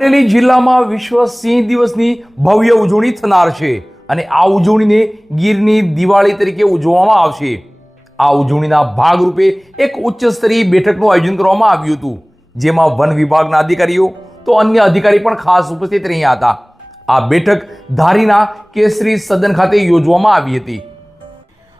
અમરેલી જિલ્લામાં વિશ્વ સિંહ દિવસની ભવ્ય ઉજવણી થનાર છે અને આ ઉજવણીને ગીરની દિવાળી તરીકે ઉજવવામાં આવશે. આ ઉજવણીના ભાગરૂપે એક ઉચ્ચ સ્તરીય બેઠકનું આયોજન કરવામાં આવ્યું હતું, જેમાં વન વિભાગના અધિકારીઓ તો અન્ય અધિકારી પણ ખાસ ઉપસ્થિત રહ્યા હતા. આ બેઠક ધારીના કેસરી સદન ખાતે યોજવામાં આવી હતી.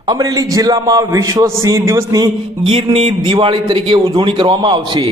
અમરેલી જિલ્લામાં વિશ્વ સિંહ દિવસની ગીરની દિવાળી તરીકે ઉજવણી કરવામાં આવશે.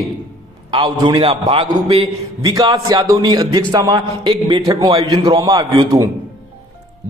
આ ઉજવણીના ભાગરૂપે વિકાસ યાદવની અધ્યક્ષતામાં એક બેઠકનું આયોજન કરવામાં આવ્યું હતું.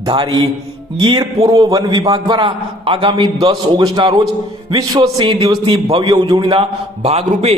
ધારી ગીર પૂર્વ વન વિભાગ દ્વારા આગામી દસ ઓગસ્ટના રોજ વિશ્વ સિંહ દિવસની ભવ્ય ઉજવણીના ભાગરૂપે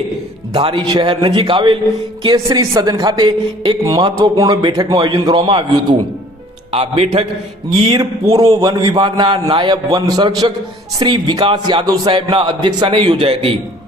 ધારી શહેર નજીક આવેલ કેસરી સદન ખાતે એક મહત્વપૂર્ણ બેઠકનું આયોજન કરવામાં આવ્યું હતું. આ બેઠક ગીર પૂર્વ વન વિભાગના નાયબ વન સંરક્ષક શ્રી વિકાસ યાદવ સાહેબના અધ્યક્ષસ્થાને યોજાઈ હતી.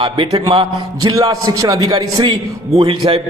આ બેઠકમાં જિલ્લા શિક્ષણ અધિકારી શ્રી ગોહિલ સાહેબ,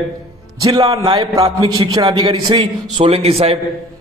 જિલ્લા નાયબ પ્રાથમિક શિક્ષણ અધિકારી શ્રી સોલંકી સાહેબ,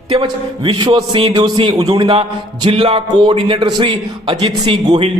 તેમજ વિશ્વ સિંહ દિવસની ઉજવણીના જિલ્લા કોઓર્ડિનેટર શ્રી અજીતસિંહ ગોહિલ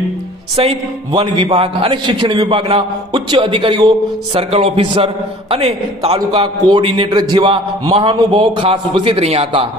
સહિત વન વિભાગ અને શિક્ષણ વિભાગના ઉચ્ચ અધિકારીઓ, સર્કલ ઓફિસર અને તાલુકા કોઓર્ડિનેટર જેવા મહાનુભાવો ખાસ ઉપસ્થિત રહ્યા હતા.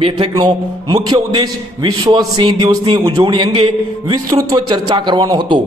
બેઠકનો મુખ્ય ઉદ્દેશ વિશ્વ સિંહ દિવસની ઉજવણી અંગે વિસ્તૃત્વ ચર્ચા કરવાનો હતો.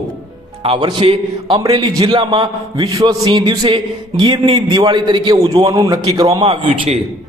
આ વર્ષે અમરેલી જિલ્લામાં વિશ્વ સિંહ દિવસે ગીરની દિવાળી તરીકે ઉજવવાનું નક્કી કરવામાં આવ્યું છે.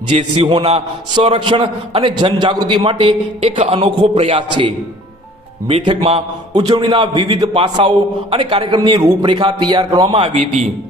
જે સિંહોના સંરક્ષણ અને જનજાગૃતિ માટે એક અનોખો પ્રયાસ છે. બેઠકમાં ઉજવણીના વિવિધ પાસાઓ અને કાર્યક્રમની રૂપરેખા તૈયાર કરવામાં આવી હતી.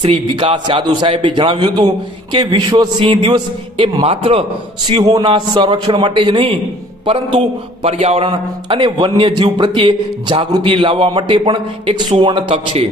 શ્રી વિકાસ યાદવ સાહેબે જણાવ્યું હતું કે વિશ્વ સિંહ દિવસ એ માત્ર સિંહોના સંરક્ષણ માટે જ નહીં પરંતુ પર્યાવરણ અને વન્યજીવ પ્રત્યે જાગૃતિ લાવવા માટે પણ એક સુવર્ણ તક છે.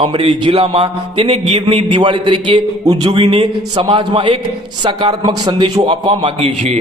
અમરેલી જિલ્લામાં તેને ગીરની દિવાળી તરીકે ઉજવીને સમાજમાં એક સકારાત્મક સંદેશો આપવા માગીએ છીએ.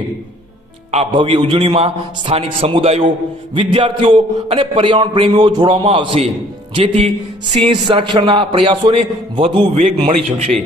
આ ભવ્ય ઉજવણીમાં સ્થાનિક સમુદાયો, વિદ્યાર્થીઓ અને પર્યાવરણ પ્રેમીઓ જોડવામાં આવશે. જેથી સિંહ સંરક્ષણના પ્રયાસોને વધુ વેગ મળી શકશે.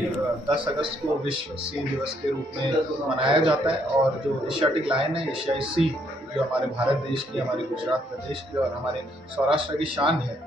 दस अगस्त को विश्व सिंह दिवस के रूप में मनाया जाता है और जो एशियाटिक लाइन है, एशियाई सी जो हमारे भारत देश की, हमारे गुजरात प्रदेश की और हमारे सौराष्ट्र की शान है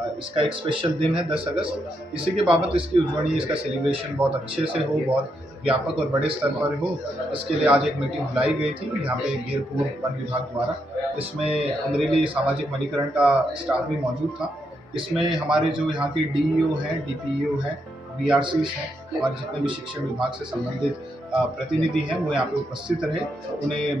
इसका एक स्पेशल दिन है दस अगस्त। इसी के बाबत इसकी उजवणी, इसका सेलिब्रेशन बहुत अच्छे से हो, बहुत व्यापक और बड़े स्तर पर हो। इसके लिए आज एक मीटिंग बुलाई गई थी, यहाँ पे गिरपुर वन विभाग द्वारा। इसमें अमरेली सामाजिक वनीकरण का स्टाफ भी मौजूद था। इसमें हमारे जो यहाँ के डीईओ हैं डीपीईओ हैं बी हैं और जितने भी शिक्षण विभाग से संबंधित प्रतिनिधि हैं, वो यहाँ पे उपस्थित रहे। उन्हें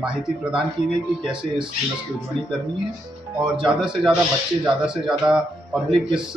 माहिती प्रदान की गई कि कैसे इस दिवस की उजवणी करनी है और ज़्यादा से ज़्यादा बच्चे, ज़्यादा से ज़्यादा पब्लिक इस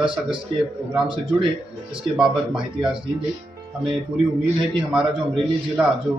दस अगस्त के प्रोग्राम से जुड़े, इसके बाबत माहिती आज दी गई। हमें पूरी उम्मीद है कि हमारा जो अमरेली ज़िला, जो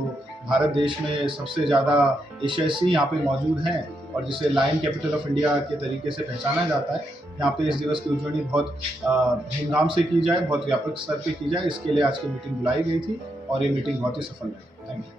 भारत देश में सबसे ज़्यादा एशियाई यहाँ पे मौजूद हैं और जिसे लायन कैपिटल ऑफ इंडिया के तरीके से पहचाना जाता है यहाँ पे इस दिवस की उजवणी बहुत अ, धूमधाम से की जाए बहुत व्यापक स्तर पे की जाए इसके लिए आज की मीटिंग बुलाई गई थी और ये मीटिंग बहुत ही सफल रही थैंक यू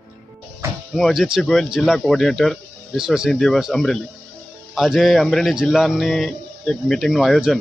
હું અજીતસિંહ ગોયલ જિલ્લા કોઓર્ડિનેટર વિશ્વ સિંહ દિવસ અમરેલી આજે અમરેલી જિલ્લાની એક મિટિંગનું આયોજન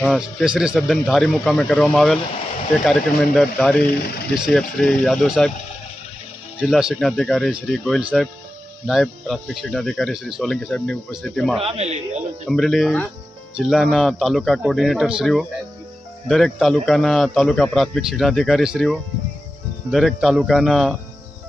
અ, કેસરી સદન ધારી મુકામે કરવામાં આવેલ તે કાર્યક્રમની અંદર ધારી ડીસીએફ શ્રી યાદવ સાહેબ જિલ્લા શિક્ષણાધિકારી શ્રી ગોયલ સાહેબ નાયબ પ્રાથમિક શિક્ષણાધિકારી શ્રી સોલંકી સાહેબની ઉપસ્થિતિમાં અમરેલી જિલ્લાના તાલુકા કોર્ડિનેટરશ્રીઓ દરેક તાલુકાના તાલુકા પ્રાથમિક શિક્ષણાધિકારી શ્રીઓ, દરેક તાલુકાના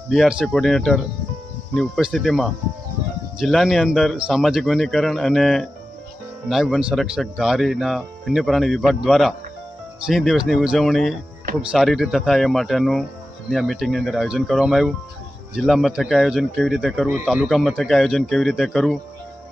બીઆરસી કોર્ડિનેટરની ઉપસ્થિતિમાં જિલ્લાની અંદર સામાજિક વનીકરણ અને નાયબ વન સંરક્ષક ધારીના વન્ય પ્રાણી વિભાગ દ્વારા સિંહ દિવસની ઉજવણી ખૂબ સારી રીતે થાય એ માટેનું આજની આ મિટિંગની અંદર આયોજન કરવામાં આવ્યું. જિલ્લા મથકે આયોજન કેવી રીતે કરવું, તાલુકા મથકે આયોજન કેવી રીતે કરવું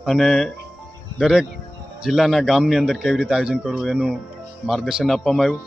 અને દરેક જિલ્લાના ગામની અંદર કેવી રીતે આયોજન કરવું એનું માર્ગદર્શન આપવામાં આવ્યું.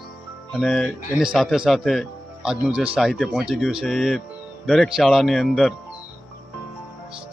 અને એની સાથે સાથે આજનું જે સાહિત્ય પહોંચી ગયું છે એ દરેક શાળાની અંદર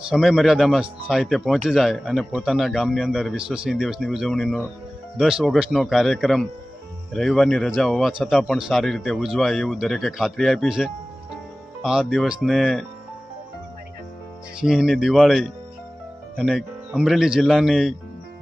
સમય મર્યાદામાં સાહિત્ય પહોંચી જાય અને પોતાના ગામની અંદર વિશ્વસિંહ દિવસની ઉજવણીનો દસ ઓગસ્ટનો કાર્યક્રમ રવિવારની રજા હોવા છતાં પણ સારી રીતે ઉજવાય એવું દરેકે ખાતરી આપી છે. આ દિવસને સિંહની દિવાળી અને અમરેલી જિલ્લાની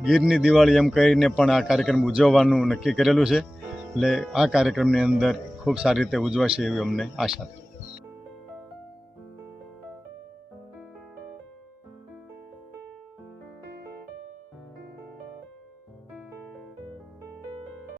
ગીરની દિવાળી એમ કહીને પણ આ કાર્યક્રમ ઉજવવાનું નક્કી કરેલું છે. એટલે આ કાર્યક્રમની અંદર ખૂબ સારી રીતે ઉજવાશે એવી અમને આશા છે.